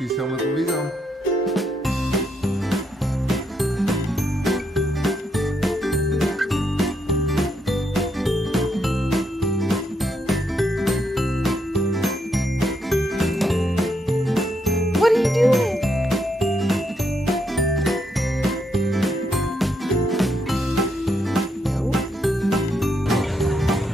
Isso é uma televisão. What are you doing?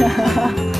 哈哈哈